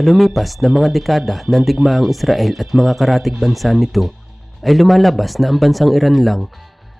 Sa lumipas na mga dekada ng digmaang Israel at mga karatig bansa nito, ay lumalabas na ang bansang Iran lang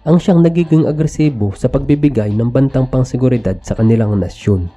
ang siyang nagiging agresibo sa pagbibigay ng bantang pangseguridad sa kanilang nasyon.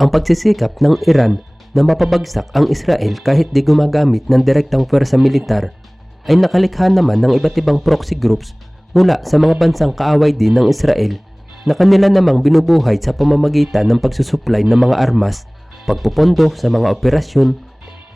Ang pagsisikap ng Iran na mapabagsak ang Israel kahit di gumagamit ng direktang pwersa militar ay nakalikha naman ng iba't ibang proxy groups mula sa mga bansang kaaway din ng Israel na kanila namang binubuhay sa pamamagitan ng pagsusuplay ng mga armas, pagpupondo sa mga operasyon,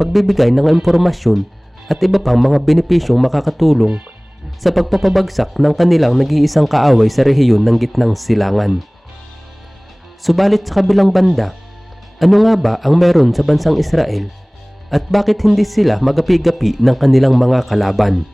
pagbibigay ng impormasyon at iba pang mga benepisyong makakatulong sa pagpapabagsak ng kanilang nag-iisang kaaway sa rehiyon ng gitnang silangan. Subalit sa kabilang banda, ano nga ba ang meron sa bansang Israel at bakit hindi sila magapi-gapi ng kanilang mga kalaban?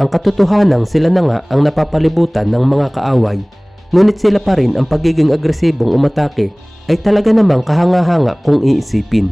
Ang katotohanan sila na nga ang napapalibutan ng mga kaaway ngunit sila pa rin ang pagiging agresibong umatake ay talaga namang kahanga-hanga kung iisipin.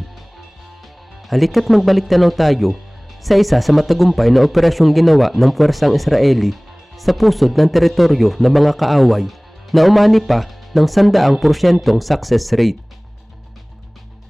Halika't magbalik tanaw tayo sa isa sa matagumpay na operasyong ginawa ng puwersang Israeli sa pusod ng teritoryo ng mga kaaway na umani pa ng sandaang porsyentong success rate.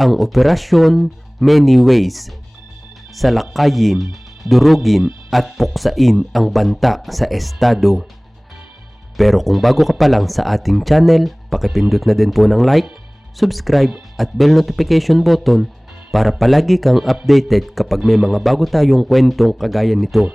Ang operasyon Many Ways Salakayin, durugin at puksain ang banta sa estado. Pero kung bago ka pa lang sa ating channel, pakipindot na din po ng like, subscribe at bell notification button para palagi kang updated kapag may mga bago tayong kwentong kagaya nito.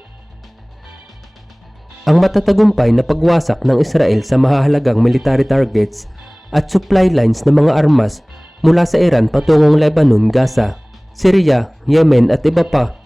Ang matatagumpay na pagwasak ng Israel sa mahahalagang military targets at supply lines ng mga armas mula sa Iran patungong Lebanon, Gaza, Syria, Yemen at iba pa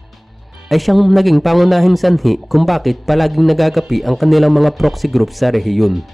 ay siyang naging pangunahing sanhi kung bakit palaging nagagapi ang kanilang mga proxy groups sa rehiyon.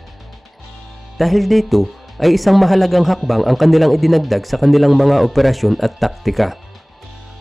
Dahil dito, ay isang mahalagang hakbang ang kanilang idinagdag sa kanilang mga operasyon at taktika.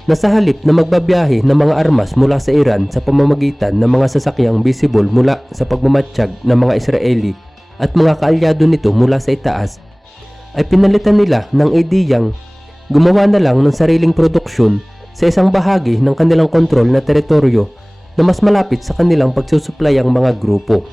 Na sa halip na magbabiyahe ng mga armas mula sa Iran sa pamamagitan ng mga sasakyang visible mula sa pagmamatsyag ng mga Israeli at mga kaalyado nito mula sa itaas, ay pinalitan nila ng ideyang gumawa na lang ng sariling produksyon sa isang bahagi ng kanilang kontrol na teritoryo na mas malapit sa kanilang pagsusuplayang mga grupo.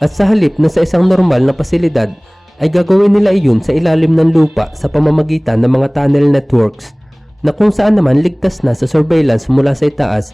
At sa halip na sa isang normal na pasilidad ay gagawin nila iyon sa ilalim ng lupa sa pamamagitan ng mga tunnel networks na kung saan naman ligtas na sa surveillance mula sa itaas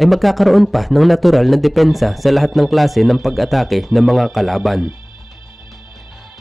ay magkakaroon pa ng natural na depensa sa lahat ng klase ng pag-atake ng mga kalaban.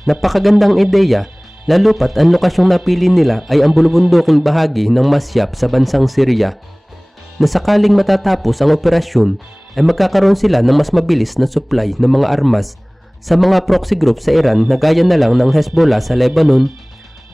Napakagandang ideya lalo pat ang lokasyong napili nila ay ang bulubunduking bahagi ng Masyap sa bansang Syria na sakaling matatapos ang operasyon ay magkakaroon sila ng mas mabilis na supply ng mga armas sa mga proxy group sa Iran na gaya na lang ng Hezbollah sa Lebanon,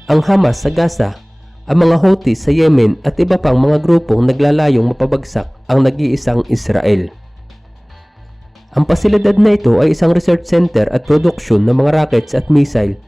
ang Hamas sa Gaza, ang mga Houthis sa Yemen at iba pang mga grupong naglalayong mapabagsak ang nag-iisang Israel. Ang pasilidad na ito ay isang research center at produksyon ng mga rockets at missile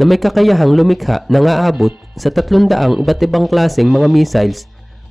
na may kakayahang lumikha ng aabot sa 300 iba't ibang klaseng mga missiles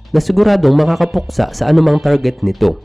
na siguradong makakapuksa sa anumang target nito.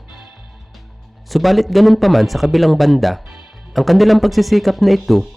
Subalit ganun pa man sa kabilang banda, ang kanilang pagsisikap na ito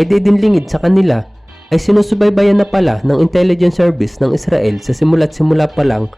ay didinlingid sa kanila ay sinusubaybayan na pala ng intelligence service ng Israel sa simula't simula pa lang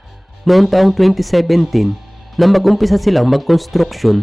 noong taong 2017 na mag-umpisa silang magkonstruksyon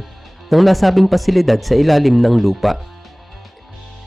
ng nasabing pasilidad sa ilalim ng lupa.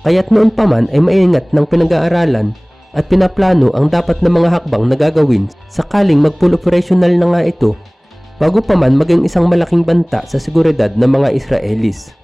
Kaya't noon pa man ay maingat ng pinag-aaralan at pinaplano ang dapat na mga hakbang na gagawin sakaling mag-full operational na nga ito bago pa man maging isang malaking banta sa seguridad ng mga Israelis.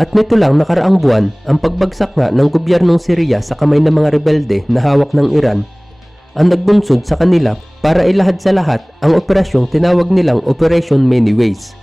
At nito lang nakaraang buwan, ang pagbagsak nga ng gobyernong Syria sa kamay ng mga rebelde na hawak ng Iran ang nagbunsod sa kanila para ilahad sa lahat ang operasyong tinawag nilang Operation Many Ways.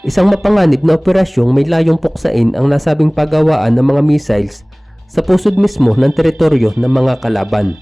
Isang mapanganib na operasyong may layong puksain ang nasabing pagawaan ng mga missiles sa pusod mismo ng teritoryo ng mga kalaban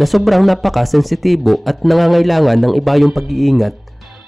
na sobrang napaka-sensitibo at nangangailangan ng ibayong pag-iingat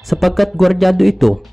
sapagkat gwardyado ito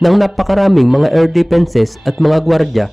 ng napakaraming mga air defenses at mga gwardya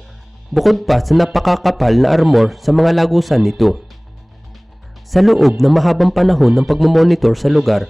bukod pa sa napakakapal na armor sa mga lagusan nito. Sa loob ng mahabang panahon ng pagmamonitor sa lugar,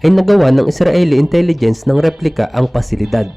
ay nagawa ng Israeli intelligence ng replika ang pasilidad.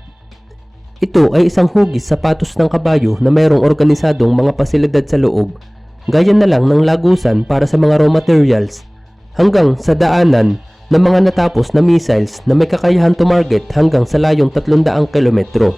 Ito ay isang hugis sapatos ng kabayo na mayroong organisadong mga pasilidad sa loob, gaya na lang ng lagusan para sa mga raw materials, hanggang sa daanan ng mga natapos na missiles na may kakayahan tumarget hanggang sa layong 300 kilometro.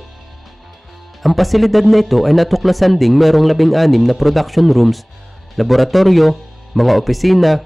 Ang pasilidad na ito ay natuklasan ding merong 16 na production rooms, laboratorio, mga opisina,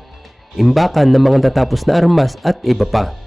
imbakan ng mga natapos na armas at iba pa.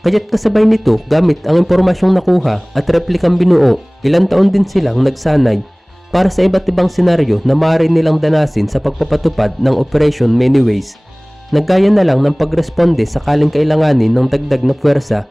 Kaya't kasabay nito gamit ang impormasyong nakuha at replikang binuo, ilang taon din silang nagsanay para sa iba't ibang senaryo na maaari nilang danasin sa pagpapatupad ng Operation Many Ways. Nagaya na lang ng pagresponde sakaling kailanganin ng dagdag na puwersa,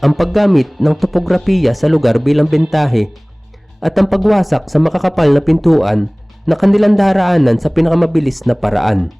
ang paggamit ng topografiya sa lugar bilang bentahe, at ang pagwasak sa makakapal na pintuan na kanilang daraanan sa pinakamabilis na paraan.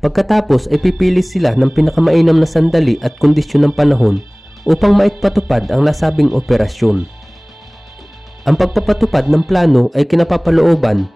Pagkatapos ay pipili sila ng pinakamainam na sandali at kondisyon ng panahon upang maitpatupad ang nasabing operasyon. Ang pagpapatupad ng plano ay kinapapalooban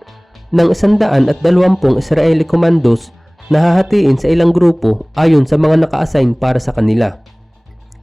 ng 120 Israeli commandos na hahatiin sa ilang grupo ayon sa mga naka-assign para sa kanila.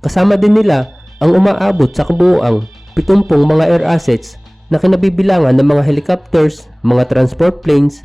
Kasama din nila ang umaabot sa kabuoang 70 mga air assets na kinabibilangan ng mga helicopters, mga transport planes,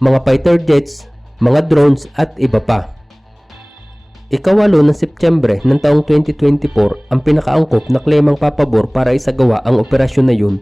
mga fighter jets, mga drones at iba pa. Ikawalo ng Setyembre ng taong 2024 ang pinakaangkop na klemang papabor para isagawa ang operasyon na yun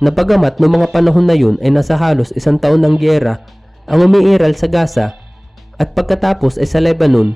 na bagamat noong mga panahon na yun ay nasa halos isang taon ng gyera ang umiiral sa Gaza at pagkatapos ay sa Lebanon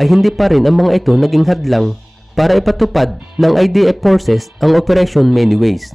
ay hindi pa rin ang mga ito naging hadlang para ipatupad ng IDF forces ang Operation Many Ways.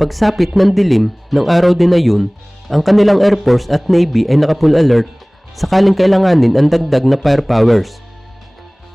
Pagsapit ng dilim ng araw din na yun, ang kanilang Air Force at Navy ay naka-full alert sakaling kailanganin ang dagdag na firepowers.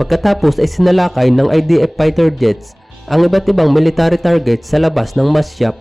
Pagkatapos ay sinalakay ng IDF fighter jets ang iba't ibang military targets sa labas ng Masyap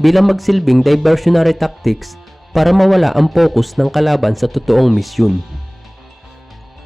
bilang magsilbing diversionary tactics para mawala ang focus ng kalaban sa totoong misyon.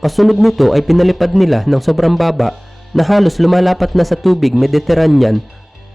Kasunod nito ay pinalipad nila ng sobrang baba na halos lumalapat na sa tubig Mediterranean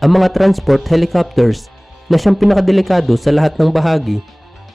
ang mga transport helicopters na siyang pinakadelikado sa lahat ng bahagi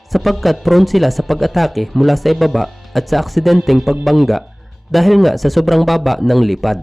sapagkat prone sila sa pag-atake mula sa ibaba at sa aksidenteng pagbangga dahil nga sa sobrang baba ng lipad.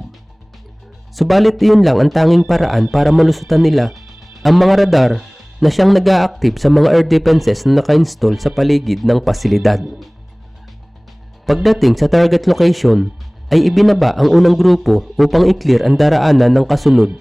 Subalit iyon lang ang tanging paraan para malusutan nila ang mga radar na siyang nag active sa mga air defenses na naka-install sa paligid ng pasilidad. Pagdating sa target location, ay ibinaba ang unang grupo upang i-clear ang daraanan ng kasunod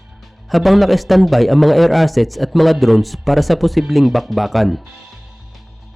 habang naka-standby ang mga air assets at mga drones para sa posibleng bakbakan.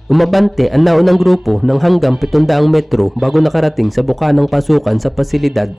Umabante ang naunang grupo ng hanggang 700 metro bago nakarating sa buka ng pasukan sa pasilidad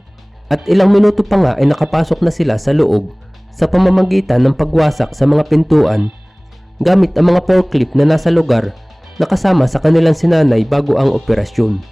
at ilang minuto pa nga ay nakapasok na sila sa loob sa pamamagitan ng pagwasak sa mga pintuan gamit ang mga forklift na nasa lugar na kasama sa kanilang sinanay bago ang operasyon.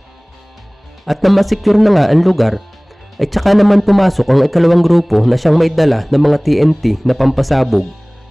At na masecure na nga ang lugar ay tsaka naman pumasok ang ikalawang grupo na siyang may dala ng mga TNT na pampasabog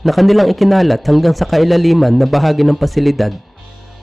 na kanilang ikinalat hanggang sa kailaliman na bahagi ng pasilidad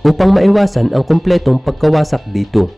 upang maiwasan ang kumpletong pagkawasak dito.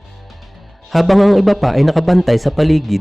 Habang ang iba pa ay nakabantay sa paligid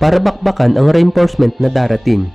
para bakbakan ang reinforcement na darating.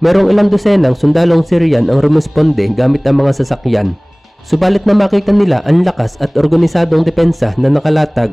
Merong ilang dosenang sundalong Syrian ang rumisponde gamit ang mga sasakyan. Subalit na makita nila ang lakas at organisadong depensa na nakalatag,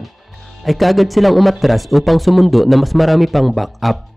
ay kaagad silang umatras upang sumundo na mas marami pang backup.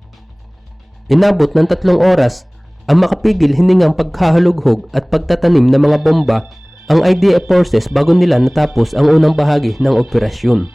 Inabot ng tatlong oras ang makapigil hiningang paghahalughog at pagtatanim ng mga bomba ang IDF forces bago nila natapos ang unang bahagi ng operasyon.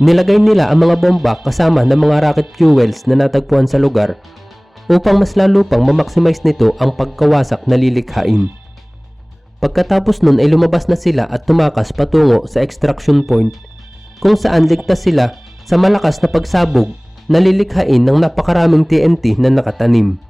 Nilagay nila ang mga bomba kasama ng mga rocket fuels na natagpuan sa lugar upang mas lalo pang mamaximize nito ang pagkawasak na lilikhain. Pagkatapos nun ay lumabas na sila at tumakas patungo sa extraction point kung saan ligtas sila sa malakas na pagsabog na lilikhain ng napakaraming TNT na nakatanim.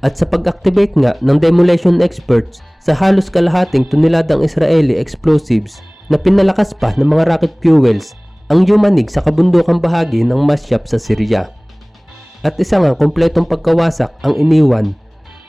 At sa pag-activate nga ng demolition experts sa halos kalahating toneladang Israeli explosives na pinalakas pa ng mga rocket fuels ang yumanig sa kabundukang bahagi ng Masyap sa Syria. At isa nga kompletong pagkawasak ang iniwan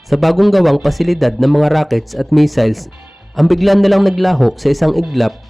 sa bagong gawang pasilidad ng mga rockets at missiles ang bigla na lang naglaho sa isang iglap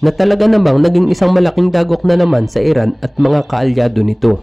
na talaga namang naging isang malaking dagok na naman sa Iran at mga kaalyado nito.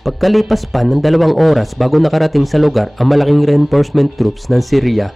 Pagkalipas pa ng dalawang oras bago nakarating sa lugar ang malaking reinforcement troops ng Syria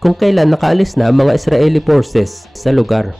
kung kailan nakaalis na ang mga Israeli forces sa lugar.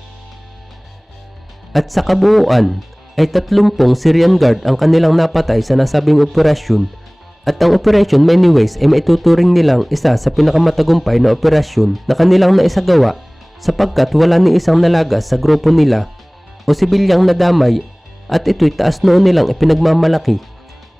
At sa kabuuan ay 30 Syrian Guard ang kanilang napatay sa nasabing operasyon at ang Operation Many Ways ay maituturing nilang isa sa pinakamatagumpay na operasyon na kanilang naisagawa sapagkat wala ni isang nalagas sa grupo nila o sibilyang nadamay at ito'y taas noon nilang ipinagmamalaki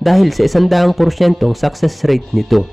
dahil sa isandaang porsyentong success rate nito.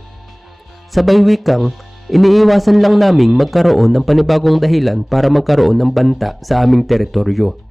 Sabay wikang Iniiwasan lang naming magkaroon ng panibagong dahilan para magkaroon ng banta sa aming teritoryo.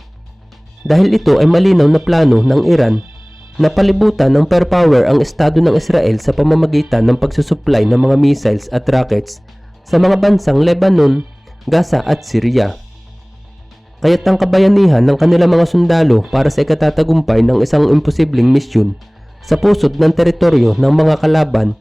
Dahil ito ay malinaw na plano ng Iran na palibutan ng fair power ang Estado ng Israel sa pamamagitan ng pagsusupply ng mga missiles at rockets sa mga bansang Lebanon, Gaza at Syria. Kaya't ang kabayanihan ng kanilang mga sundalo para sa ikatatagumpay ng isang imposibleng misyon sa pusod ng teritoryo ng mga kalaban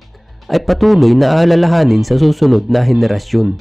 ay patuloy na aalalahanin sa susunod na henerasyon.